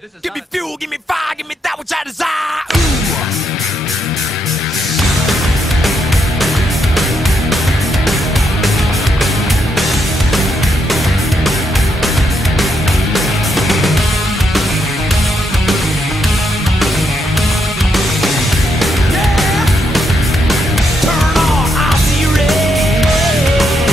Give me fuel, give me fire, give me that which I desire.